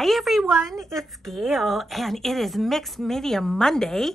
Hi everyone, it's Gayle and it is Mixed Media Monday.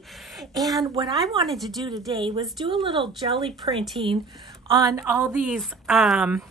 And what I wanted to do today was do a little gelli printing on all these um,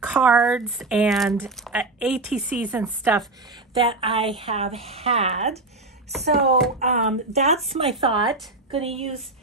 cards and uh, ATCs and stuff that I have had. So um, that's my thought. Going to use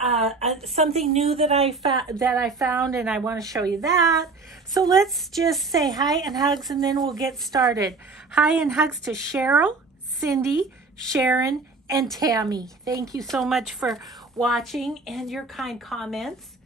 uh, uh, something new that I that I found, and I want to show you that. So let's just say hi and hugs, and then we'll get started. Hi and hugs to Cheryl, Cindy, Sharon, and Tammy. Thank you so much for watching and your kind comments.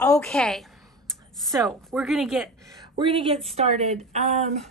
Okay, so we're gonna get we're gonna get started. Um,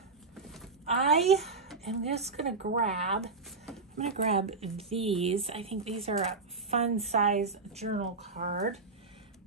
I am just gonna grab. I'm gonna grab these. I think these are a fun size journal card.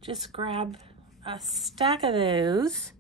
Just grab a stack of those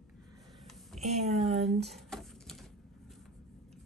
and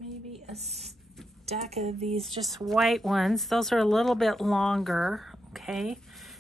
maybe a stack of these just white ones. Those are a little bit longer, okay?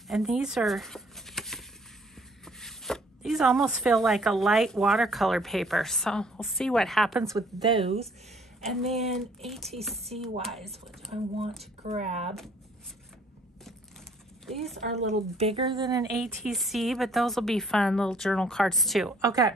And these are, these almost feel like a light watercolor paper. So we'll see what happens with those. And then ATC wise, what do I want to grab? These are a little bigger than an ATC, but those will be fun little journal cards too. Okay.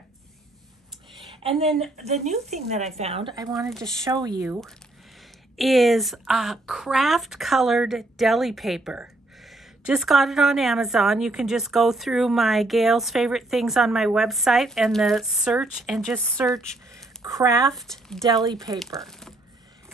And then the new thing that I found I wanted to show you is a kraft colored deli paper. Just got it on Amazon. You can just go through my Gayle's favorite things on my website and the search and just search kraft deli paper.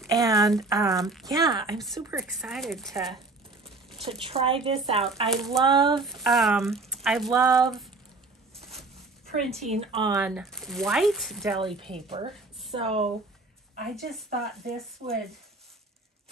And um, yeah, I'm super excited to to try this out. I love um, I love printing on white deli paper. So I just thought this would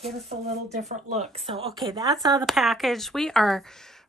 give us a little different look. So okay, that's out of the package. We are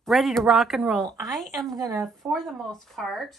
ready to rock and roll. I am gonna, for the most part,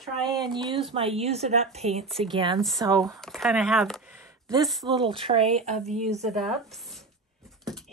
try and use my Use It Up paints again. So kind of have this little tray of Use It Ups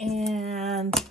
and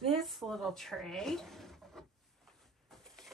this little tray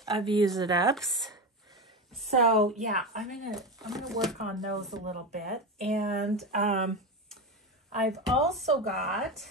of Use It Ups. So yeah, I'm gonna I'm gonna work on those a little bit. And um I've also got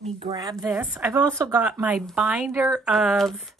let me grab this. I've also got my binder of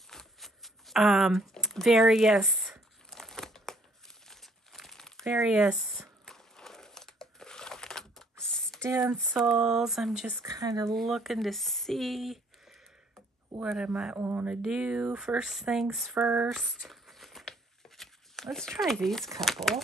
um, various, various stencils. I'm just kind of looking to see what I might want to do. First things first. Let's try these couple.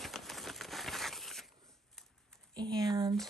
And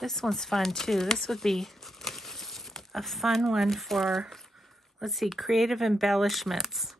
this one's fun too. This would be a fun one for, let's see, creative embellishments.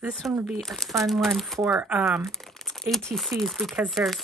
This one would be a fun one for um, ATCs because there's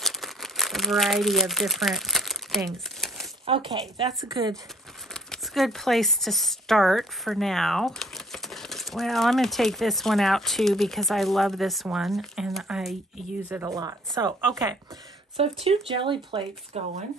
a variety of different things. Okay, that's a good, it's a good place to start for now. Well, I'm going to take this one out too because I love this one and I use it a lot. So, okay. So I have two gelli plates going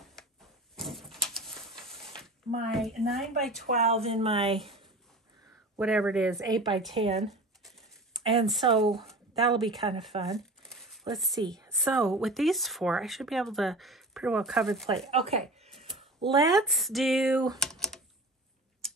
my 9 by 12 in my whatever it is, 8 by 10. And so that'll be kind of fun. Let's see. So with these four, I should be able to pretty well cover the plate. Okay, let's do,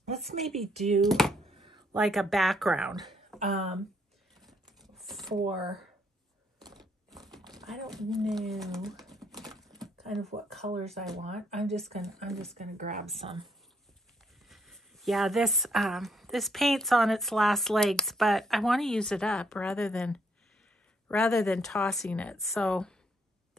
let's maybe do like a background um, for, I don't know kind of what colors I want. I'm just gonna I'm just gonna grab some. Yeah, this um, this paint's on its last legs, but I want to use it up rather than rather than tossing it. So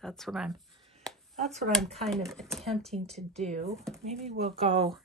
that's what I'm that's what I'm kind of attempting to do. Maybe we'll go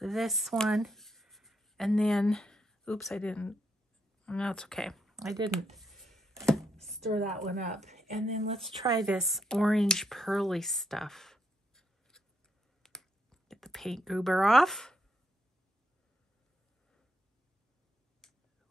this one and then oops, I didn't. No, it's okay. I didn't stir that one up. And then let's try this orange pearly stuff. Get the paint goober off.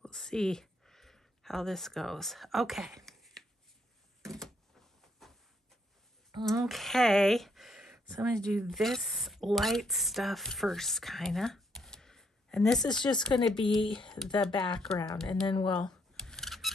We'll see how this goes. Okay. Okay. So I'm going to do this light stuff first, kind of. And this is just going to be the background. And then we'll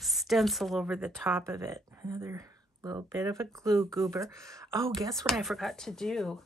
stencil over the top of it. Another little bit of a glue goober. Oh, guess what I forgot to do?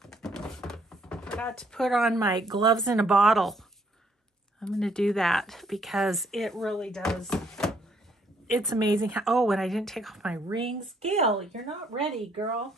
Forgot to put on my gloves in a bottle. I'm going to do that because it really does. It's amazing how, oh, and I didn't take off my rings. Gayle, you're not ready, girl.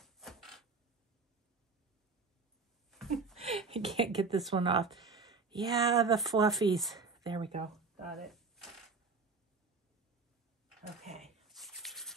I can't get this one off. Yeah, the fluffies. There we go. Got it. Okay.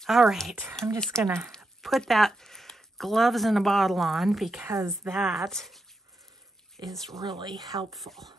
All right. I'm just going to put that gloves in a bottle on because that is really helpful.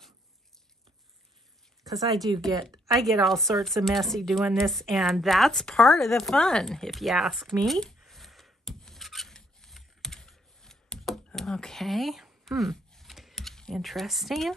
Because I do get, I get all sorts of messy doing this, and that's part of the fun, if you ask me. Okay. Hmm. Interesting.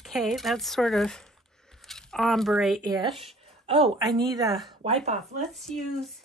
Okay, that's sort of ombre-ish. Oh, I need a wipe off. Let's use,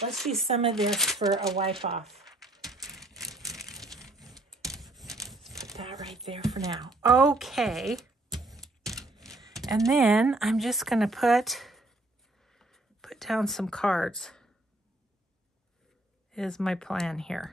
let's use some of this for a wipe off. Put that right there for now. Okay. And then I'm just going to put, put down some cards is my plan here.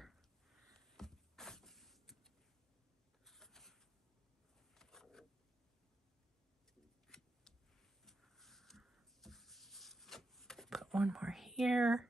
Put one more here.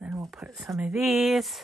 Then we'll put some of these.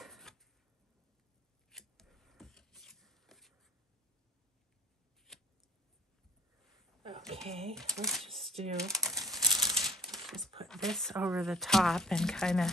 Okay, let's just do, let's just put this over the top and kind of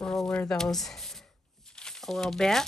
roller those a little bit.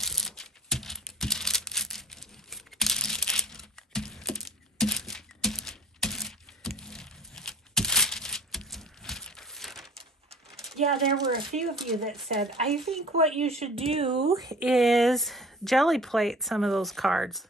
Yeah, there were a few of you that said, I think what you should do is gelli plate some of those cards.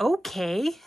Okay,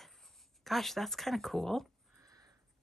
Gosh, that's kind of cool.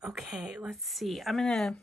Okay, let's see. I'm going to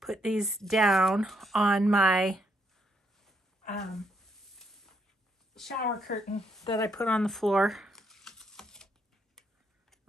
put these down on my um, shower curtain that I put on the floor.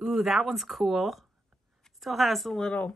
Ooh, that one's cool. Still has the little,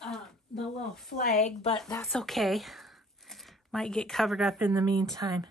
uh, the little flag, but that's okay. Might get covered up in the meantime.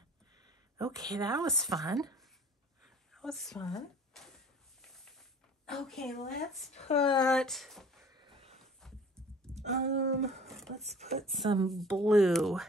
Okay, that was fun. That was fun. Okay, let's put, um, let's put some blue.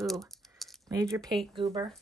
Ooh, major paint goober.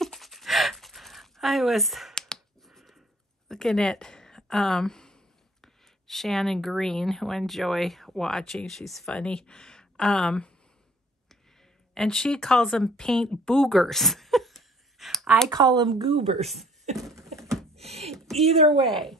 I was looking at um, Shannon Green, who I enjoy watching. She's funny. Um, and she calls them paint boogers. I call them goobers. Either way,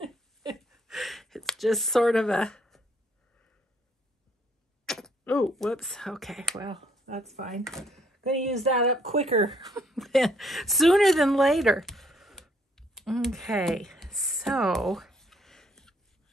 it's just sort of a, oh, whoops. Okay, well, that's fine. I'm going to use that up quicker, sooner than later. Okay, so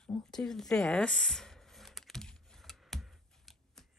we'll do this.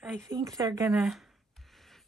I think they're going to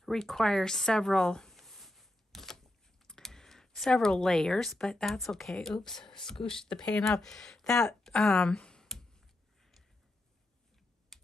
require several several layers, but that's okay. Oops, scooshed the paint up. That, um,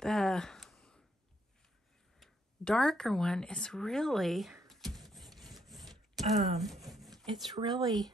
the darker one is really, um, it's really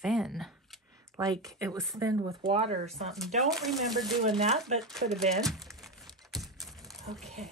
thin. Like it was thinned with water or something. Don't remember doing that, but could have been. Okay.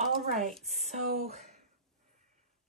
All right, so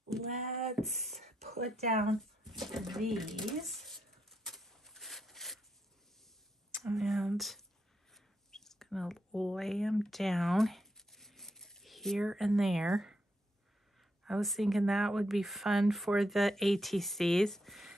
let's put down these. And just gonna lay them down here and there. I was thinking that would be fun for the ATCs.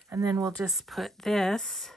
And then we'll just put this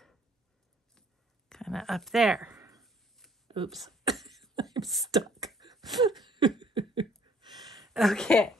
kind of up there. Oops. I'm stuck. okay.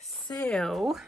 So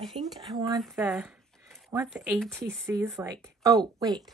I think I want the I want the ATCs like oh wait.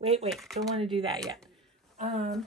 Wait, wait, don't want to do that yet. Um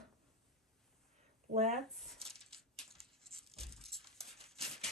let's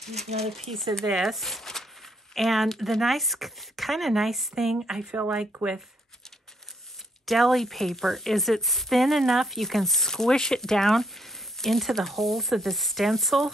use another piece of this. And the nice kind of nice thing I feel like with deli paper is it's thin enough you can squish it down into the holes of the stencil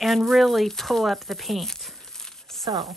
and really pull up the paint. So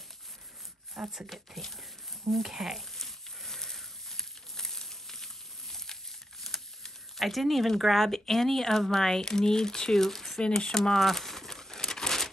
that's a good thing. Okay. I didn't even grab any of my need to finish them off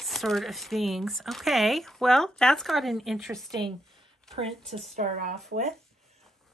sort of things. Okay, well, that's got an interesting print to start off with.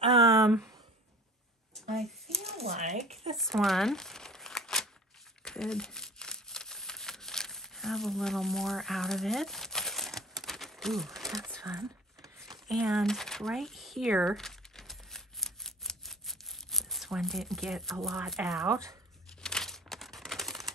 Um, I feel like this one could have a little more out of it. Ooh, that's fun. And right here, this one didn't get a lot out,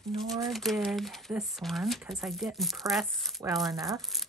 nor did this one because I didn't press well enough.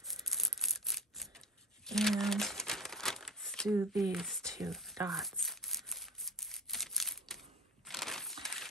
And let's do these two dots.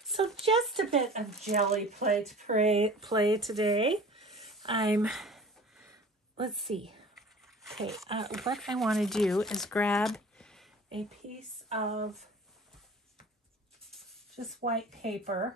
So just a bit of jelly play to play, play today. I'm, let's see. Okay, uh, what I want to do is grab a piece of just white paper,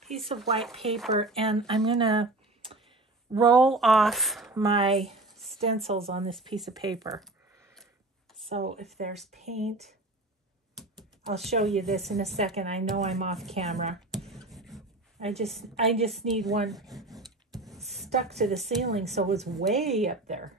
piece of white paper, and I'm going to roll off my stencils on this piece of paper. So if there's paint, I'll show you this in a second. I know I'm off camera. I just I just need one stuck to the ceiling so it's way up there.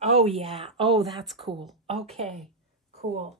Oh yeah. Oh, that's cool. Okay. Cool.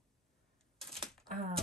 Um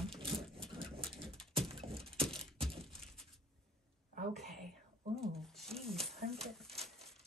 Okay. Oh, geez. I'm getting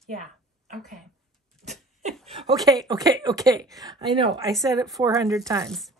Yeah. Okay. okay, okay, okay. I know. I said it 400 times.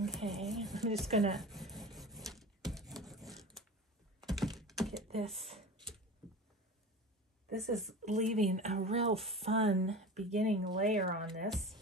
Okay, I'm just gonna get this. This is leaving a real fun beginning layer on this.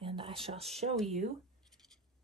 And I shall show you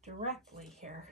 directly here.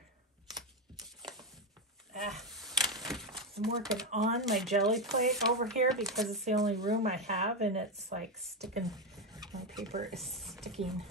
Ah, I'm working on my gelli plate over here because it's the only room I have and it's like sticking my paper is sticking.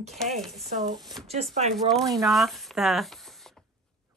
Okay, so just by rolling off the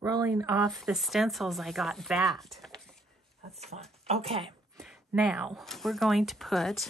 rolling off the stencils, I got that. That's fun. Okay, now we're going to put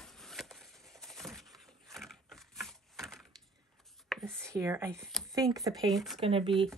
this here. I think the paint's going to be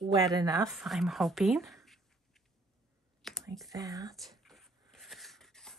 wet enough, I'm hoping. Like that.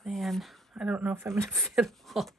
And I don't know if I'm going to fit all.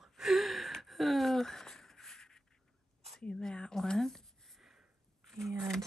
Oh, see that one. And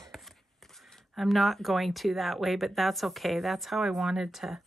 I'm not going to that way, but that's okay. That's how I wanted to.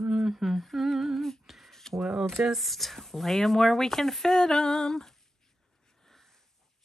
Mm -hmm. We'll just lay them where we can fit them.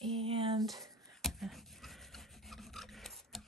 And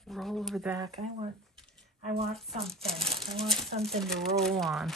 roll over back. I want I want something. I want something to roll on.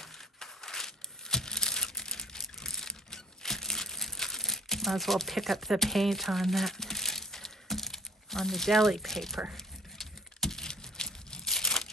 Might as well pick up the paint on that, on the deli paper.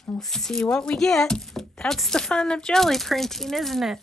We'll see what we get. That's the fun of gelli printing, isn't it?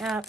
Yep.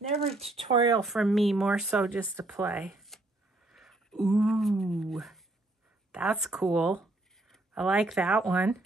Never a tutorial from me, more so just to play. Ooh, that's cool. I like that one.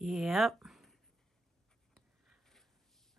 Yep.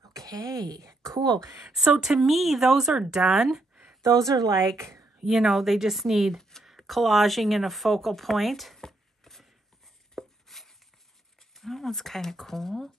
Okay, cool. So to me, those are done. Those are like, you know, they just need collaging and a focal point. That one's kind of cool.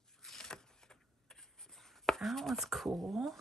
That one's cool.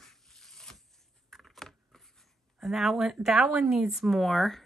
And that one, that one needs more.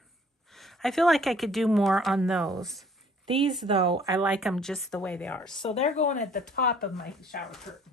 I feel like I could do more on those. These, though, I like them just the way they are. So they're going at the top of my shower curtain.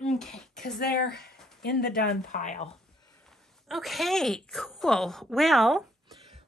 Okay, because they're in the done pile. Okay, cool. Well,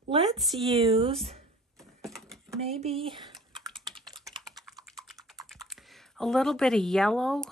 let's use maybe a little bit of yellow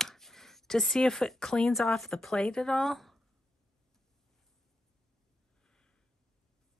to see if it cleans off the plate at all.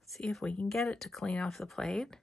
See if we can get it to clean off the plate.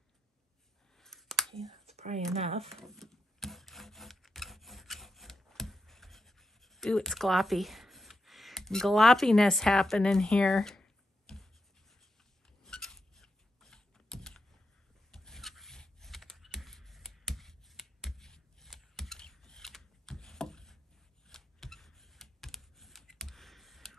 Okay, that's probably enough. Ooh, it's gloppy. Gloppiness happening here.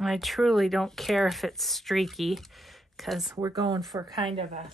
I truly don't care if it's streaky because we're going for kind of a,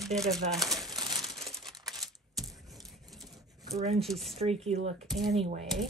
a bit of a grungy, streaky look anyway.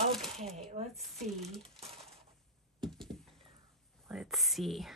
Okay, let's see. Let's see.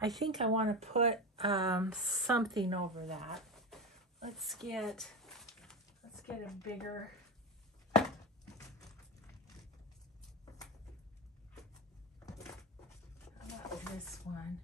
I think I want to put um, something over that. Let's get, let's get a bigger this one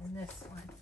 and this one.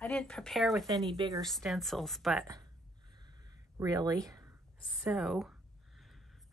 I didn't prepare with any bigger stencils, but really. So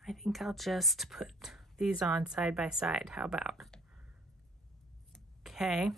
I think I'll just put these on side by side. How about? Okay.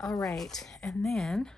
All right. And then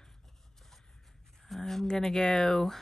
I'm going to go,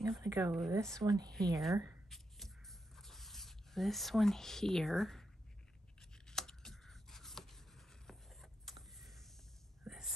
I'm going to go this one here this one here.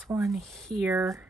One here.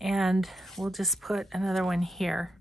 And we'll just put another one here.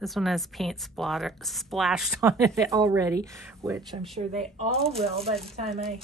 This one has paint splatter, splashed on it already, which I'm sure they all will by the time I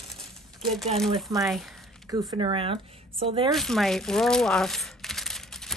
get done with my goofing around. So there's my roll-off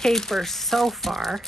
paper so far.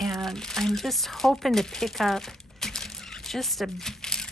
And I'm just hoping to pick up just a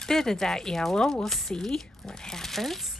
bit of that yellow. We'll see what happens.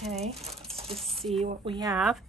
Okay, let's just see what we have.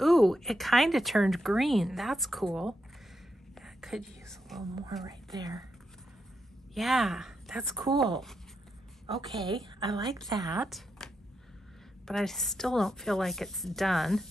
Ooh, it kind of turned green. That's cool. I could use a little more right there. Yeah, that's cool. Okay, I like that. But I still don't feel like it's done.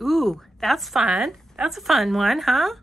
Ooh, that's fun. That's a fun one, huh?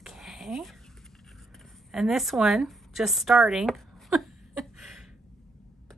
Okay. And this one, just starting. but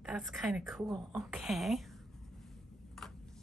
that's kind of cool. Okay.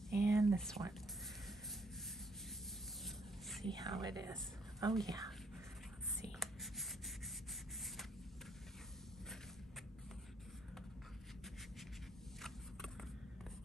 And this one. Let's see how it is. Oh, yeah. Let's see.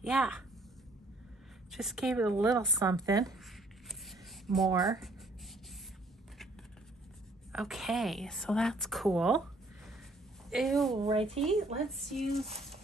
Yeah. Just gave it a little something more. Okay, so that's cool. Alrighty, let's use,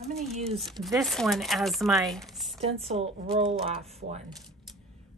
I'm gonna use this one as my stencil roll off one.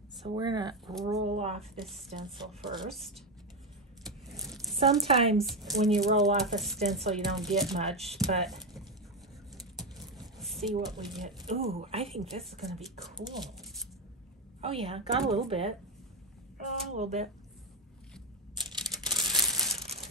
So we're gonna roll off this stencil first. Sometimes when you roll off a stencil, you don't get much, but see what we get. Ooh, I think this is to be cool. Oh yeah, got a little bit. Oh, a little bit.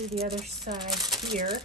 To the other side here.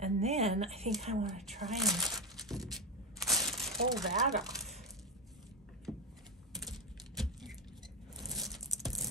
And then I think I want to try and pull that off.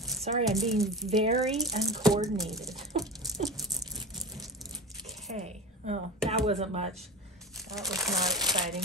Sorry, I'm being very uncoordinated. okay. Oh, that wasn't much. That was not exciting.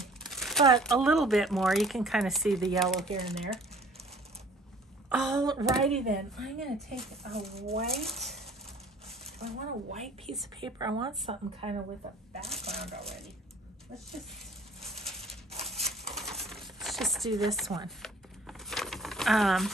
But a little bit more. You can kind of see the yellow here and there. Alrighty then. I'm going to take a white. I want a white piece of paper. I want something kind of with a background already. Let's just let's just do this one. Um,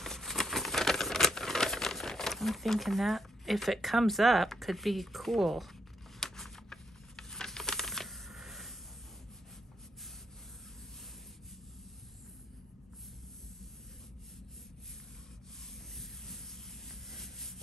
I'm thinking that if it comes up, could be cool.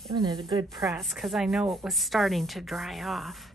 Giving it a good press because I know it was starting to dry off.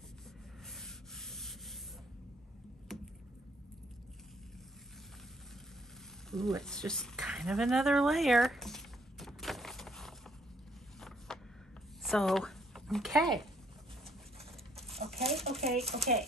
Ooh, it's just kind of another layer. So, okay. Okay, okay, okay.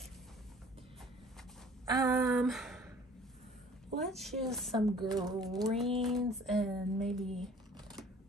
Um, let's use some greens and maybe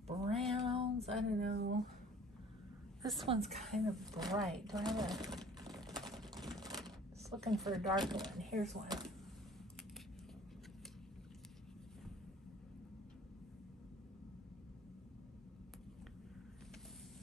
browns. I don't know. This one's kind of bright. Do I have a... Just looking for a darker one. Here's one.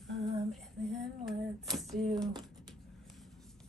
Um, and then let's do,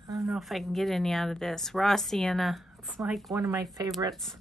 I don't know if I can get any out of this. Raw Sienna. It's like one of my favorites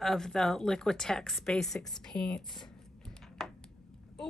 of the Liquitex Basics paints.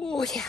Oh, yeah.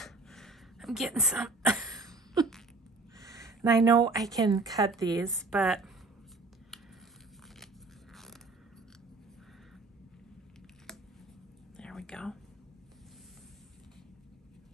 I'm getting some. and I know I can cut these, but there we go.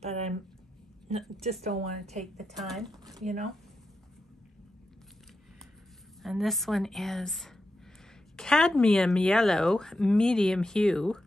But I'm just don't want to take the time, you know. And this one is cadmium yellow, medium hue.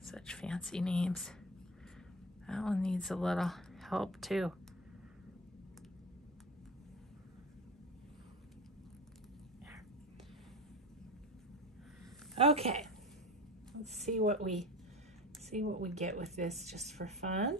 Such fancy names. That one needs a little help too. Okay, let's see what we see what we get with this just for fun.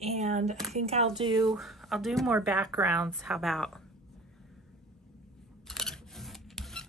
And I think I'll do I'll do more backgrounds. How about?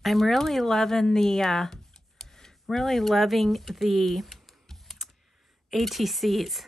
I'm really loving the uh, really loving the ATCs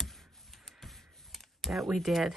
that we did.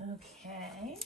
Okay.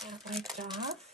That wiped off.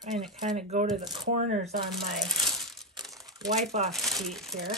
Trying to kind of go to the corners on my wipe off sheet here.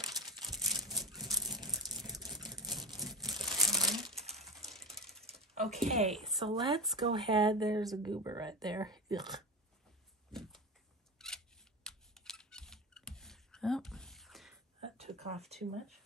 Okay, so let's go ahead. There's a goober right there. Ugh. Oh, that took off too much.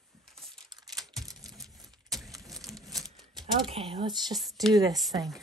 Okay, let's just do this thing.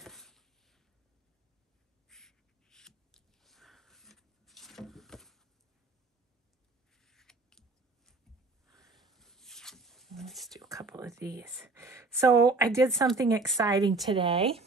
Let's do a couple of these. So I did something exciting today.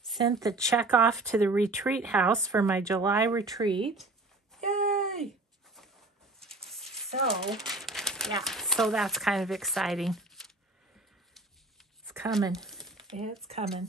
Sent the check off to the retreat house for my July retreat. Yay! So, yeah, so that's kind of exciting. It's coming. It's coming.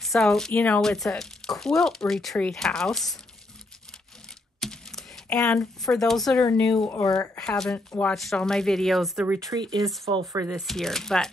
So, you know, it's a quilt retreat house. And for those that are new or haven't watched all my videos, the retreat is full for this year. But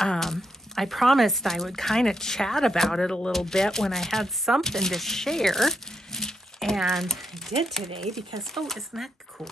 um, I promised I would kind of chat about it a little bit when I had something to share. And I did today because, oh, isn't that cool?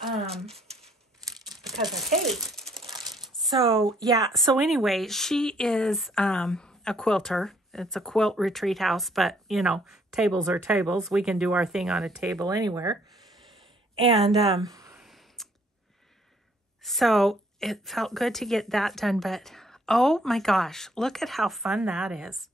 Um, because I paid. So, yeah. So anyway, she is um, a quilter. It's a quilt retreat house, but, you know, tables are tables. We can do our thing on a table anywhere. And um, so it felt good to get that done. But, oh my gosh, look at how fun that is.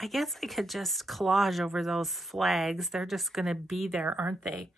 I guess I could just collage over those flags. They're just going to be there, aren't they?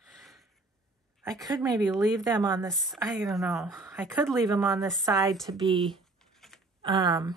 I could maybe leave them on this, I don't know. I could leave them on this side to be, um,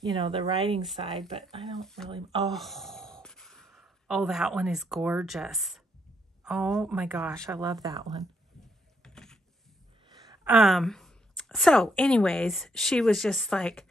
you know, the writing side, but I don't really, oh, oh, that one is gorgeous. Oh my gosh, I love that one. Um, so anyways, she was just like,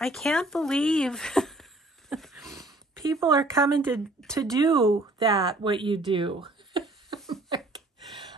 I can't believe people are coming to, to do that, what you do.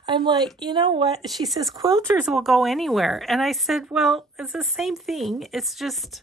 I'm like, you know what? She says, quilters will go anywhere. And I said, well, it's the same thing. It's just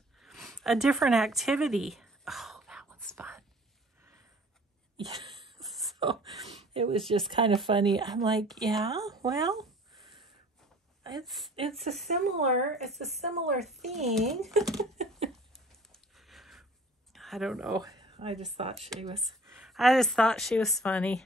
a different activity. Oh, that one's fun. Yeah. so it was just kind of funny. I'm like, yeah, well, it's it's a similar it's a similar thing. I don't know. I just thought she was, I just thought she was funny.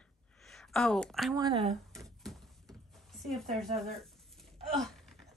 Oh, I want to see if there's other, uh,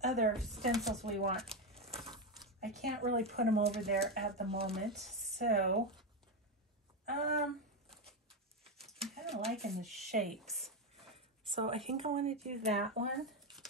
other stencils we want. I can't really put them over there at the moment. So, um, I'm kind of liking the shapes. So I think I want to do that one.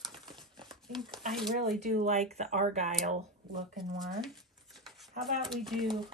I think I really do like the Argyle looking one. How about we do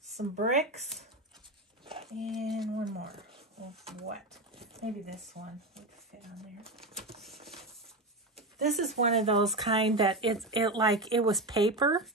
some bricks and one more of what? Maybe this one would fit on there. This is one of those kind that it's it like it was paper.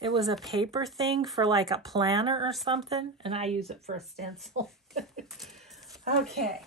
It was a paper thing for like a planner or something, and I use it for a stencil. okay.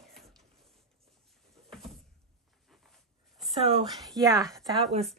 So yeah, that was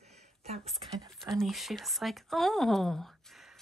that was kind of funny. She was like, "Oh,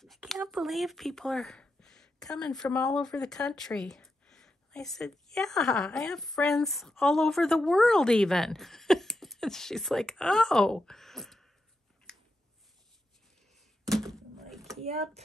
I can't believe people are coming from all over the country." I said, "Yeah, I have friends all over the world, even." and she's like, "Oh." I'm like, "Yep,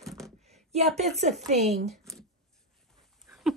yep, it's a thing." you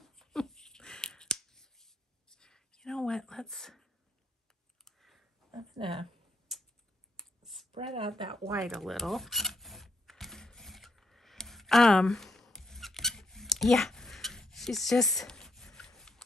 know what? Let's I'm gonna spread out that white a little. Um, yeah, she's just,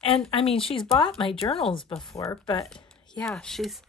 and I mean, she's bought my journals before, but yeah, she's,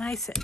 I said,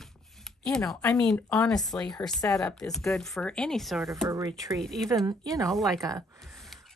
you know, I mean, honestly, her setup is good for any sort of a retreat, even, you know, like a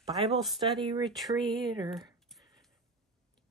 Bible study retreat or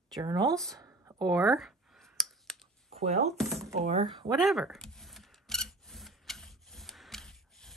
journals or quilts or whatever.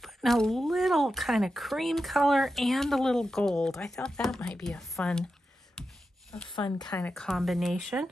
Putting a little kind of cream color and a little gold. I thought that might be a fun, a fun kind of combination.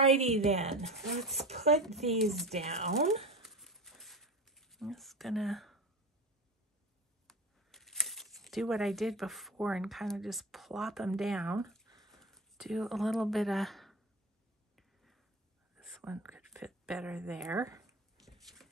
Alrighty then, let's put these down. I'm just gonna do what I did before and kind of just plop them down. Do a little bit of, this one could fit better there.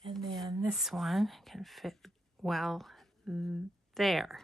And then this one can fit well there.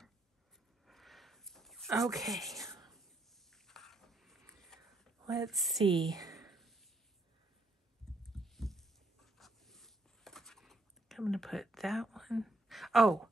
Okay. Let's see. I'm going to put that one. Oh,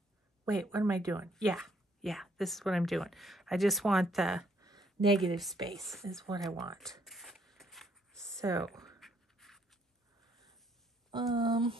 wait, what am I doing? Yeah, yeah, this is what I'm doing. I just want the negative space is what I want. So, um,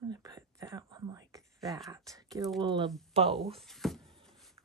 I'm going to put that one like that. Get a little of both.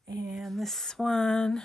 And this one,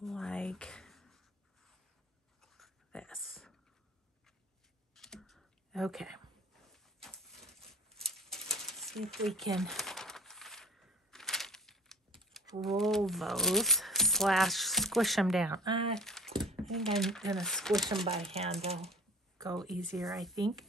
like this. Okay. See if we can roll those slash squish them down. I think I'm going to squish them by hand. They'll go easier, I think.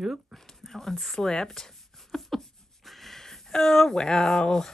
Oop, that one slipped. oh, well.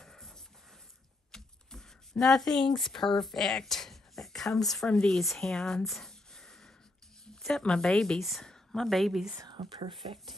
Nothing's perfect that comes from these hands. Except my babies. My babies are perfect.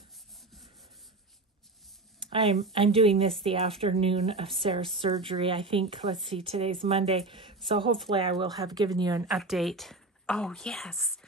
I'm I'm doing this the afternoon of Sarah's surgery. I think, let's see, today's Monday. So hopefully I will have given you an update. Oh, yes.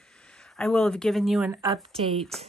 I will have given you an update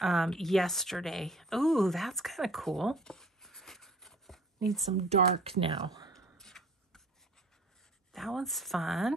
um, yesterday. Oh, that's kind of cool. Need some dark now. That one's fun.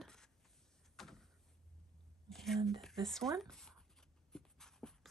And this one,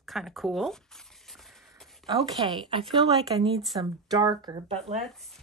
kind of cool. Okay, I feel like I need some darker, but let's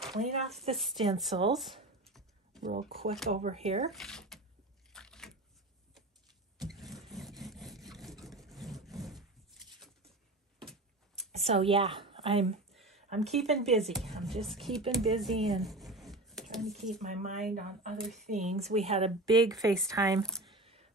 clean off the stencils real quick over here. So yeah, I'm I'm keeping busy. I'm just keeping busy and trying to keep my mind on other things. We had a big FaceTime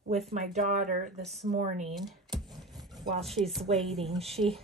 with my daughter this morning while she's waiting. She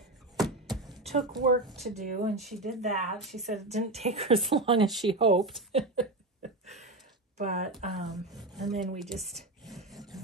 took work to do and she did that. She said it didn't take her as long as she hoped. but, um, and then we just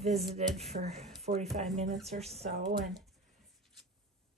visited for 45 minutes or so and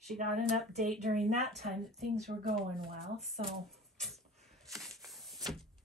she got an update during that time that things were going well. So,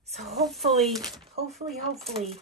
so hopefully, hopefully, hopefully,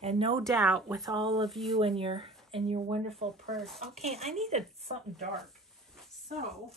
and no doubt with all of you and your and your wonderful prayers. Okay, I needed something dark. So,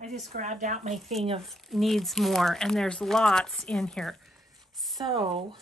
I just grabbed out my thing of needs more and there's lots in here. So,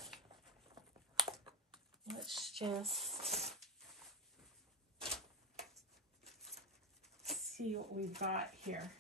let's just see what we've got here.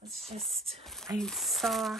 Let's just, I saw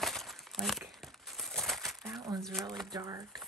like, that one's really dark.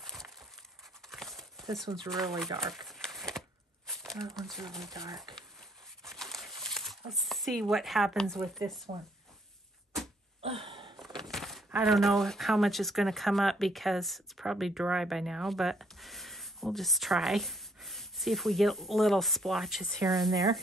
This one's really dark. That one's really dark. Let's see what happens with this one. I don't know how much is going to come up because it's probably dry by now, but we'll just try. See if we get little splotches here and there.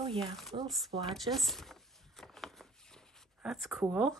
Oh yeah, little splotches. That's cool.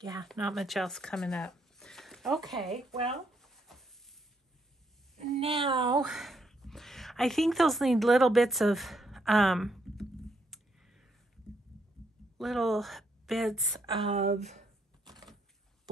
Yeah, not much else coming up. Okay, well, now I think those need little bits of, um, little bits of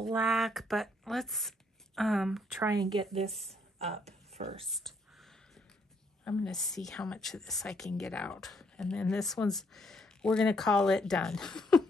black, but let's um, try and get this up first. I'm going to see how much of this I can get out. And then this one's, we're going to call it done.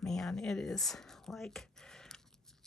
man, it is like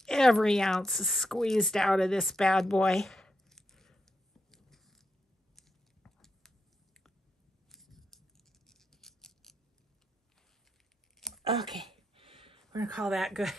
every ounce is squeezed out of this bad boy. Okay, we're gonna call that good.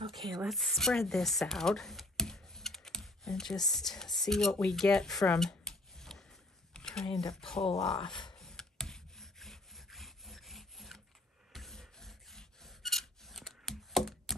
okay, let's spread this out and just see what we get from trying to pull off.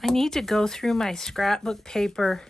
I need to go through my scrapbook paper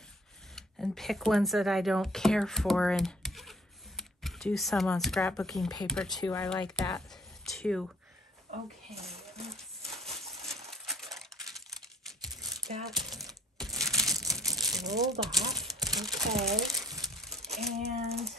and pick ones that I don't care for and do some on scrapbooking paper too. I like that too. Okay, that rolled off. Okay, and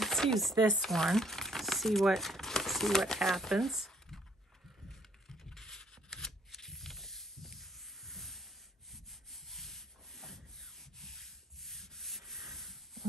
let's use this one. See what see what happens.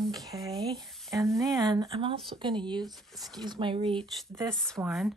Okay, and then I'm also going to use, excuse my reach, this one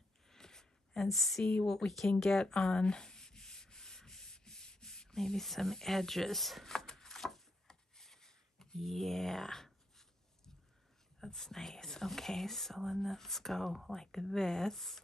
and see what we can get on maybe some edges. Yeah. That's nice. Okay, so then let's go like this.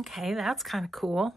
Okay, that's kind of cool.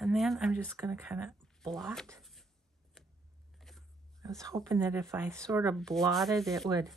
And then I'm just going to kind of blot. I was hoping that if I sort of blotted, it would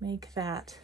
make that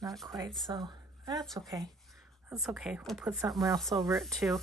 not quite so. That's okay. That's okay. We'll put something else over it too.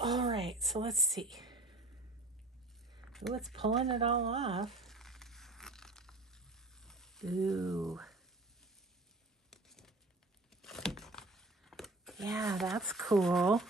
All right, so let's see. Ooh, it's pulling it all off. Ooh. Yeah, that's cool.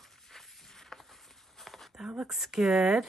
That looks good.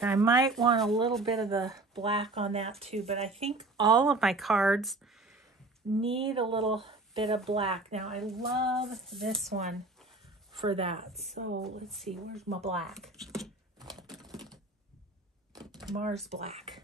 Now, I might want a little bit of the black on that too, but I think all of my cards need a little bit of black. Now, I love this one for that. So let's see, where's my black? Mars Black.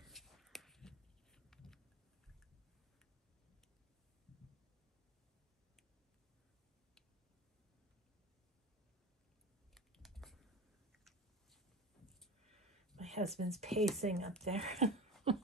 Husband's pacing up there.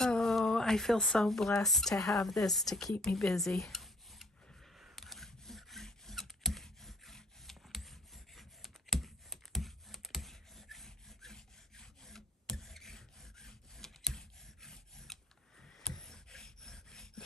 oh, I feel so blessed to have this to keep me busy.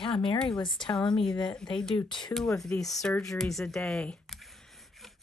Yeah, Mary was telling me that they do two of these surgeries a day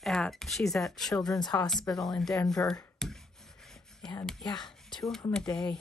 at she's at Children's Hospital in Denver. And yeah, two of them a day.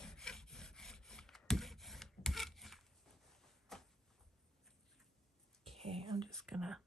Okay, I'm just gonna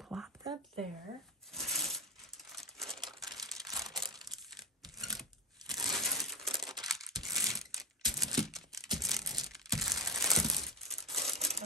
plop that there.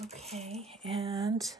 Okay, and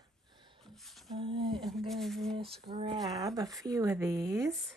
I am to just grab a few of these.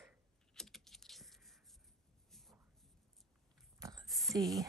See.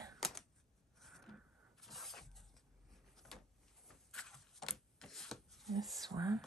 This one.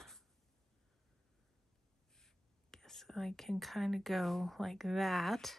Guess I can kind of go like that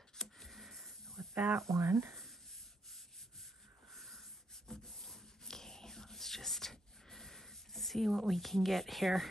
with that one. Okay, let's just see what we can get here.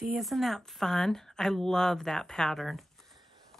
See, isn't that fun? I love that pattern.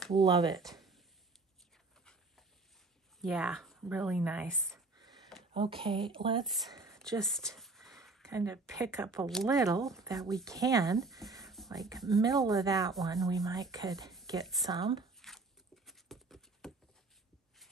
Love it. Yeah, really nice. Okay, let's just kind of pick up a little that we can. Like middle of that one, we might could get some.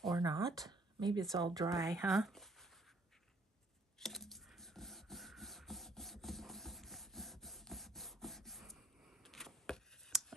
Or not. Maybe it's all dry, huh?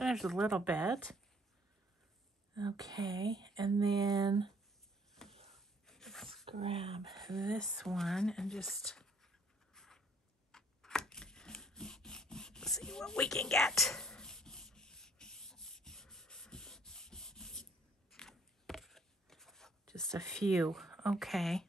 There's a little bit. Okay, and then let's grab this one and just see what we can get. Just a few. Okay.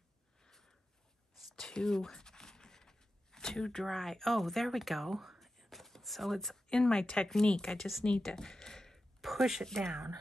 It's too too dry. Oh, there we go. So it's in my technique. I just need to push it down.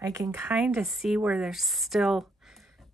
I can kind of see where there's still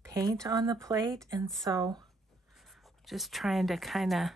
paint on the plate and so just trying to kind of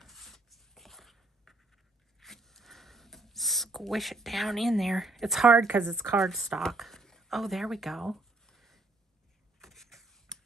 squish it down in there. It's hard because it's cardstock. Oh, there we go.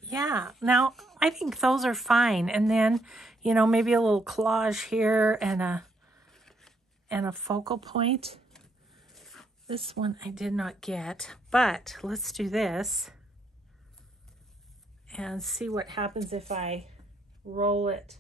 Yeah, now I think those are fine. And then, you know, maybe a little collage here and a and a focal point. This one I did not get, but let's do this and see what happens if I roll it,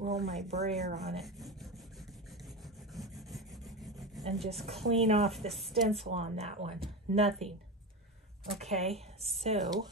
roll my brayer on it and just clean off the stencil on that one. Nothing. Okay, so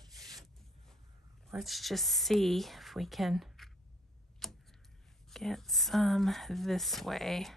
let's just see if we can get some this way.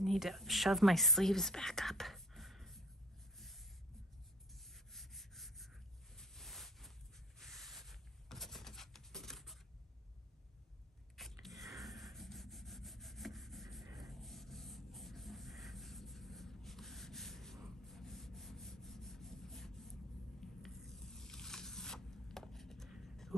need to shove my sleeves back up.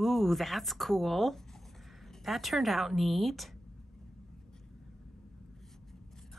Ooh, that's cool. That turned out neat.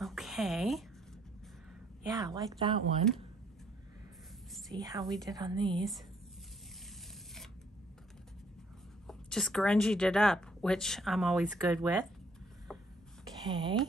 Okay. Yeah, I like that one. See how we did on these. Just grungied it up, which I'm always good with. Okay.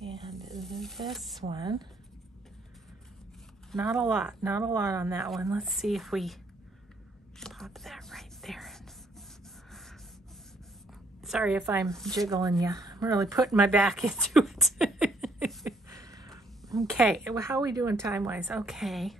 And this one. Not a lot, not a lot on that one. Let's see if we pop that right there. Sorry if I'm jiggling you. I'm really putting my back into it. okay, how are we doing time-wise? Okay.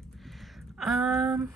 Um...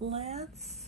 Let's...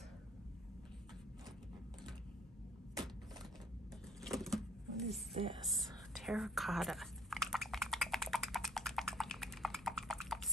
What is this? Terracotta.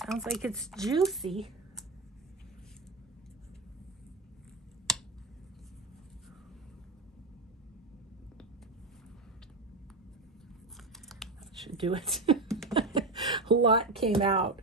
Sounds like it's juicy. Do it. A lot came out.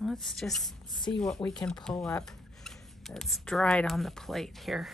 Let's just see what we can pull up that's dried on the plate here.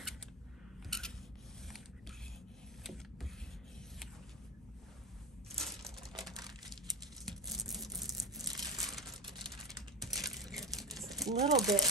a little bit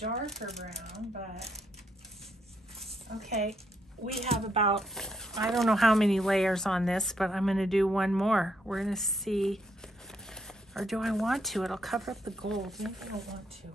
darker brown, but okay. We have about, I don't know how many layers on this, but I'm to do one more. We're to see, or do I want to? It'll cover up the gold. Maybe I don't want to.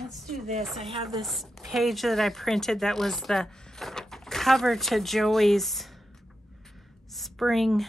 Let's do this. I have this page that I printed that was the cover to Joey's spring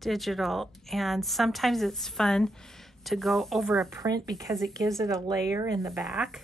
digital and sometimes it's fun to go over a print because it gives it a layer in the back.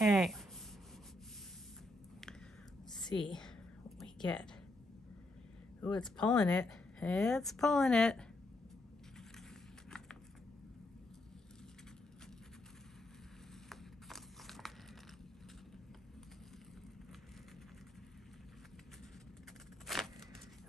Okay. Let's see what we get. Oh, it's pulling it. It's pulling it.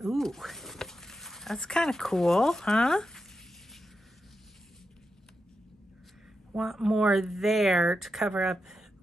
Ooh, that's kind of cool, huh? Want more there to cover up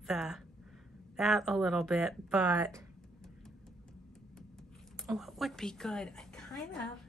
the that a little bit, but what would be good? I kind of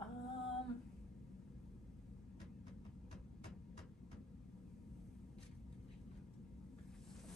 um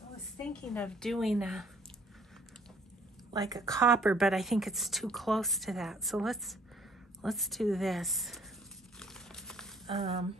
I was thinking of doing a like a copper, but I think it's too close to that. So let's let's do this. Um,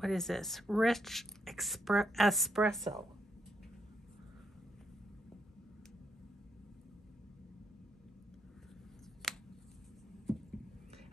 what is this? Rich espresso.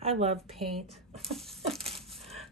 I love paint.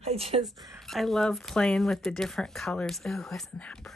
I just, I love playing with the different colors. Oh, isn't that pretty?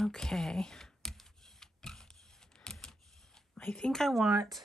Okay. I think I want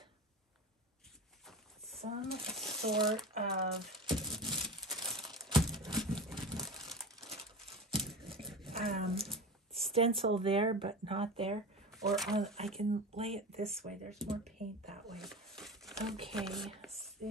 some sort of um, stencil there, but not there. Or uh, I can lay it this way. There's more paint that way. Okay, so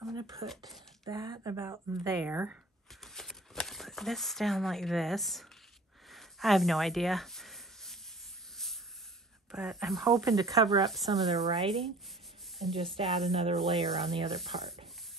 I'm going to put that about there. This down like this. I have no idea. But I'm hoping to cover up some of the writing and just add another layer on the other part.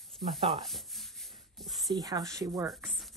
It's my thought. We'll see how she works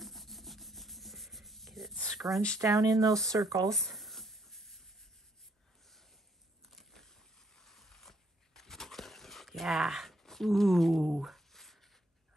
Get it scrunched down in those circles. Yeah. Ooh.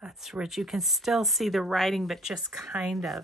That's rich. You can still see the writing, but just kind of.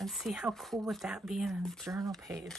And see how cool would that be in a journal page.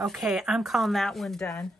Okay, I'm calling that one done.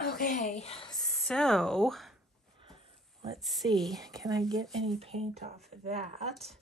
Okay, so let's see. Can I get any paint off of that?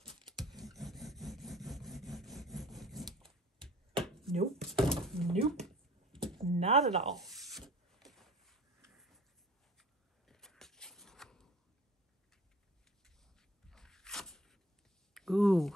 Nope. Nope. Not at all. Ooh,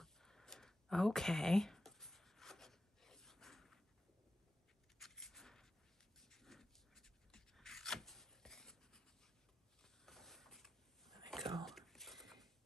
okay. Go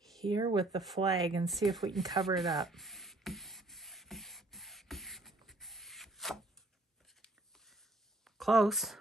here with the flag and see if we can cover it up. Close.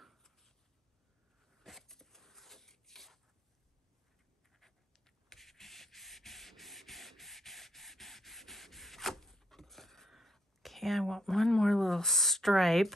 Okay, I want one more little stripe.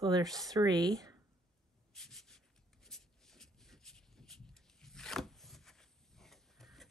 So there's three.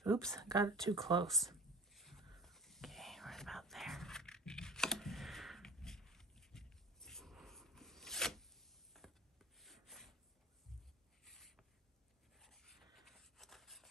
Oops, got it too close. Okay, right about there.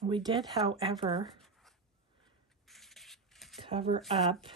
We did, however, cover up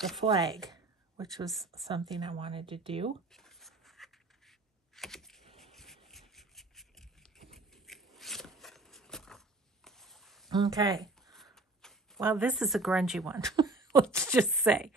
the flag, which was something I wanted to do. Okay. Well, this is a grungy one. Let's just say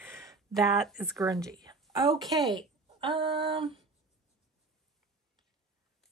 that is grungy. Okay. Um,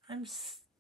I'm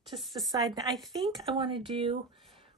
just deciding. I think I want to do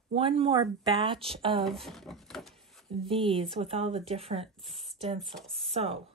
one more batch of these with all the different stencils. So,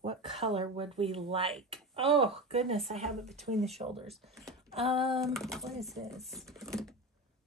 what color would we like? Oh, goodness, I have it between the shoulders. Um, what is this?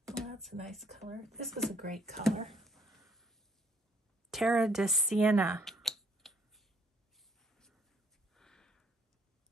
Oh, that's a nice color. This was a great color. Terra de Siena.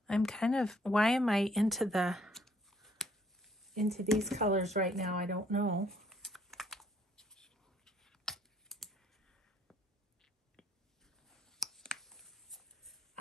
I'm kind of, why am I into the, into these colors right now? I don't know.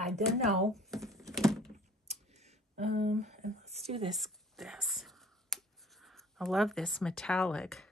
I don't know. Um, and let's do this, this. I love this metallic.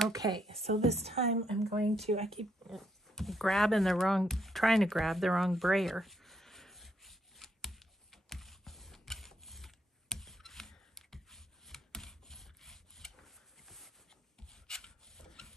Okay, so this time I'm going to, I keep grabbing the wrong, trying to grab the wrong brayer.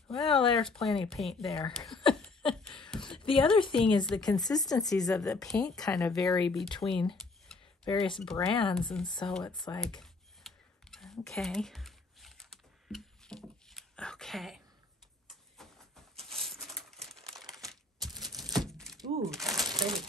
Well, there's plenty of paint there. the other thing is the consistencies of the paint kind of vary between various brands. And so it's like, Okay. Okay. Ooh, pretty.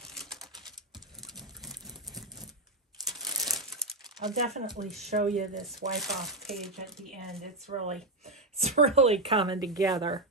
I'll definitely show you this wipe off page at the end. It's really, it's really coming together.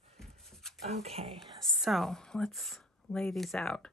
Okay, so let's lay these out.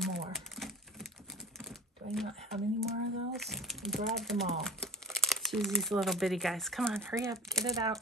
some more. Do I not have any more of those? I grabbed them all. These little bitty guys. Come on, hurry up, get it out.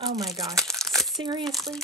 Oh my gosh, seriously?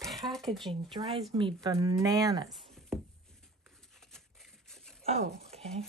Packaging drives me bananas. Oh, okay.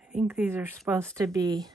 I think these are supposed to be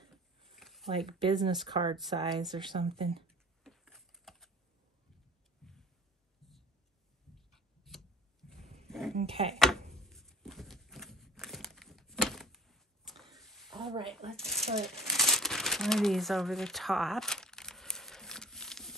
like business card size or something. Okay. All right, let's put one of these over the top.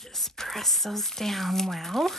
Just press those down well.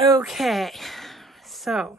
Okay, so.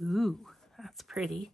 Ooh, that's pretty.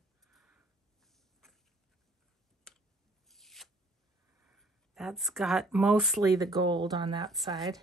Got mostly the gold on that side.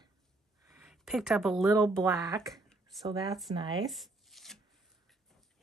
Picked up a little black, so that's nice.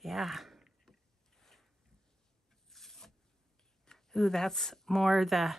Yeah. Ooh, that's more the,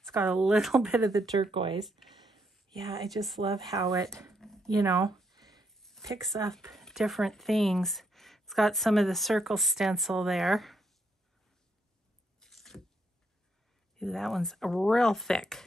it's got a little bit of the turquoise yeah, I just love how it, you know, picks up different things. It's got some of the circle stencil there. Ooh, that one's real thick.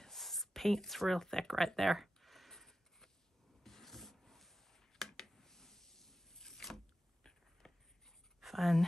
Paint's real thick right there. Fun.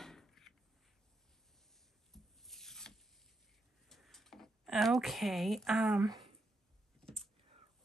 Okay, um,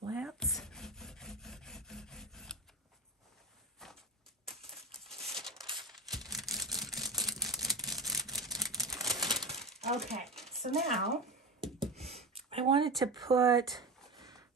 let's Okay, so now I wanted to put,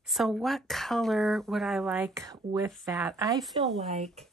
so what color would I like with that? I feel like,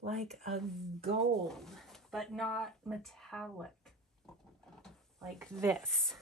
like a gold, but not metallic, like this.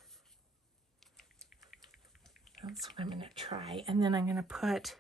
That's what I'm going to try. And then I'm going to put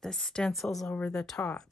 the stencils over the top.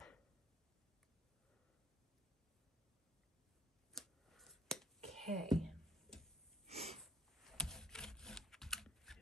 Okay.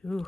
Ooh.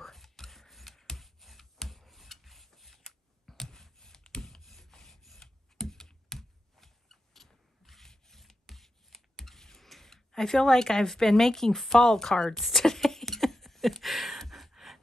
I feel like I've been making fall cards today.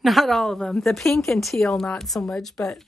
not all of them. The pink and teal, not so much, but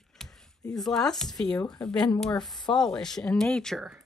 these last few have been more fallish in nature.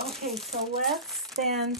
Okay, so let's then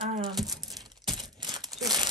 um,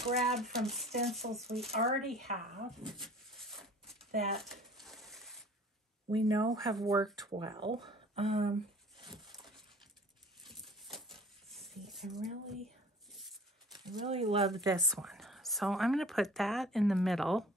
grab from stencils we already have that we know have worked well. Um, see, I really, I really love this one. So I'm going to put that in the middle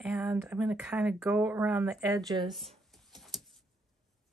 and I'm going to kind of go around the edges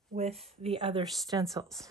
with the other stencils.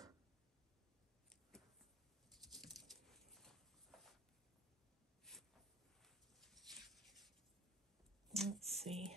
Let's see.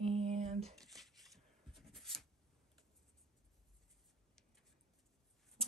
And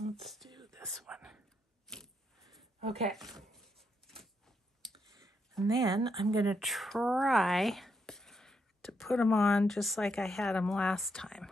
let's do this one. Okay. And then I'm going to try to put them on just like I had them last time.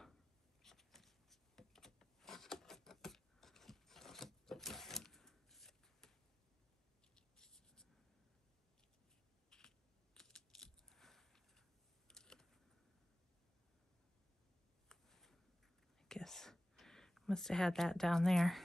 Must have had that down there.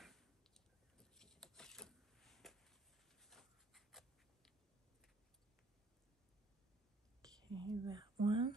Okay, that one.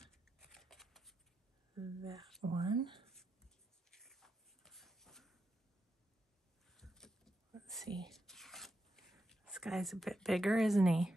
That one. Let's see. This guy's a bit bigger, isn't he?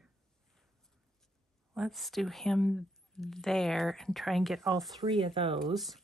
Let's do him there and try and get all three of those.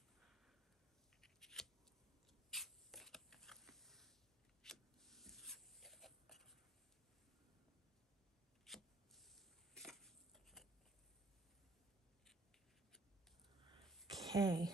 Okay.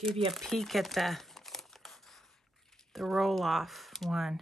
Give you a peek at the the roll off one.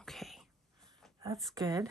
Okay, that's good.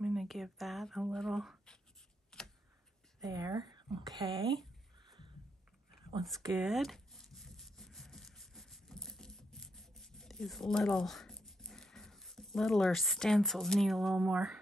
I'm going to give that a little there. Okay. That one's good. These little, littler stencils need a little more.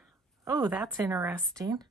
Oh, that's interesting.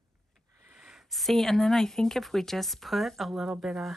See, and then I think if we just put a little bit of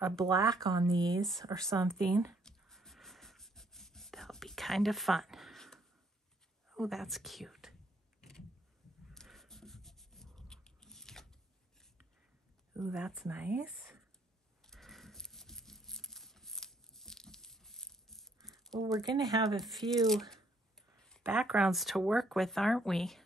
a black on these or something, that'll be kind of fun. Oh, that's cute. Oh, that's nice. Well, we're going to have a few backgrounds to work with, aren't we?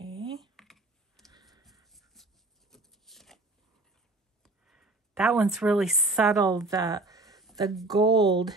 Okay. That one's really subtle. The the gold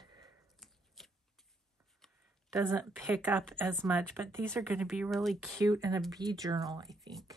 doesn't pick up as much, but these are going to be really cute in a bee journal, I think.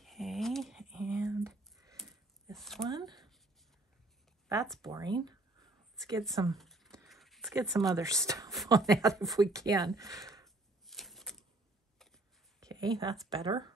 Okay, and this one. That's boring. Let's get some let's get some other stuff on that if we can. Okay, that's better.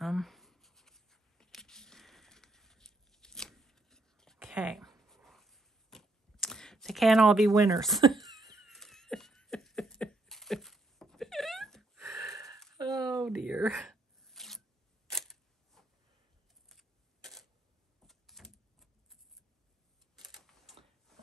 Um, okay. They can't all be winners. oh dear.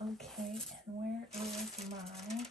Okay, and where is my...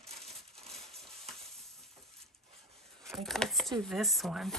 Like, let's do this one.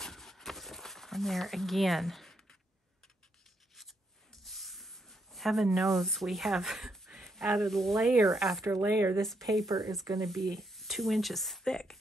And there again. Heaven knows we have added layer after layer. This paper is going to be two inches thick.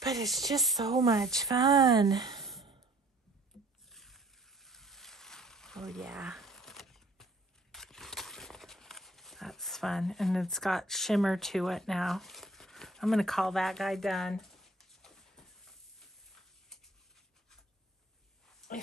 But it's just so much fun. Oh, yeah. That's fun. And it's got shimmer to it now. I'm going to call that guy done.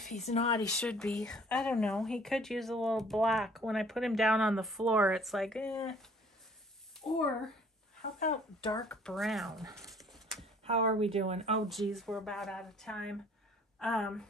If he's not, he should be. I don't know. He could use a little black. When I put him down on the floor, it's like, eh. Or, how about dark brown? How are we doing? Oh, geez, we're about out of time. Um,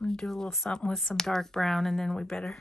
I'm going to do a little something with some dark brown, and then we better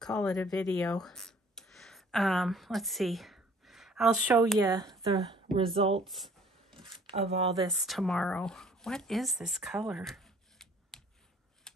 call it a video. Um, let's see. I'll show you the results of all this tomorrow. What is this color?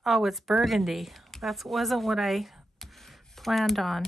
Oh, it's burgundy. That wasn't what I planned on.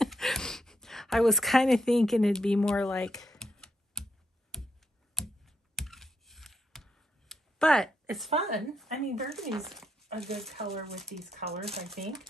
I was kind of thinking it'd be more like... But it's fun. I mean, burgundy's a good color with these colors, I think.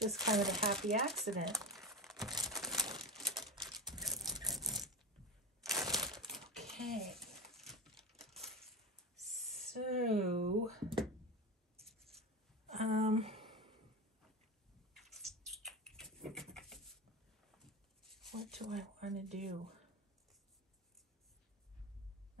Just kind of a happy accident. Okay. So, um, what do I want to do?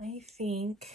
I think,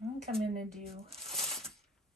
I think I'm to do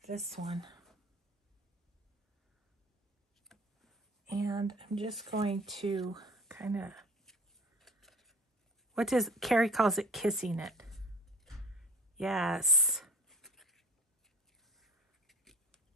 this one. And I'm just going to kind of what does Carrie calls it kissing it? Yes.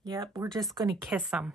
Yep, we're just going to kiss them.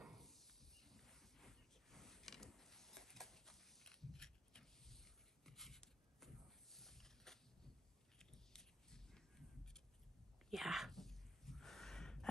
Yeah.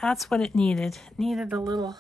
That's what it needed. It needed a little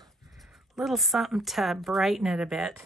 little something to brighten it a bit.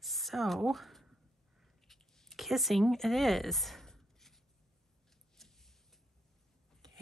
So, kissing it is.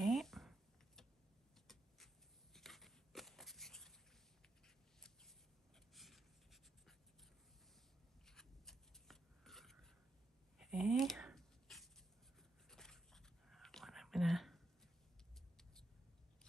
Okay. Okay. I'm gonna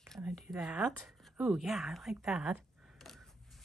kind of do that. Oh yeah, I like that.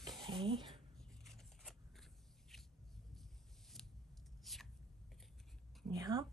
Okay. Yep.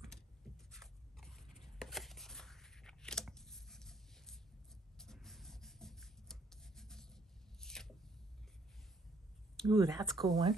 Ooh, that's cool one.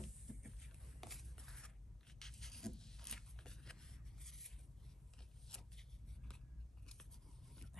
And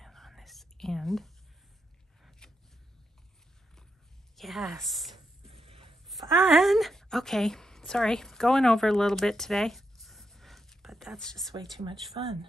on this end. Yes. Fun. Okay, sorry, going over a little bit today but that's just way too much fun.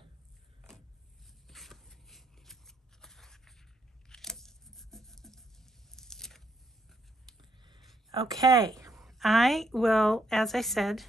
Okay, I will, as I said,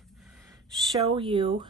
show you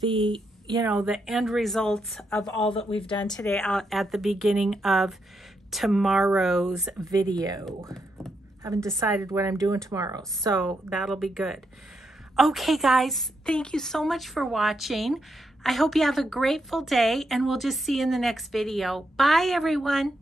the, you know, the end results of all that we've done today out at the beginning of tomorrow's video. Haven't decided what I'm doing tomorrow, so that'll be good. Okay, guys, thank you so much for watching. I hope you have a grateful day, and we'll just see you in the next video. Bye, everyone.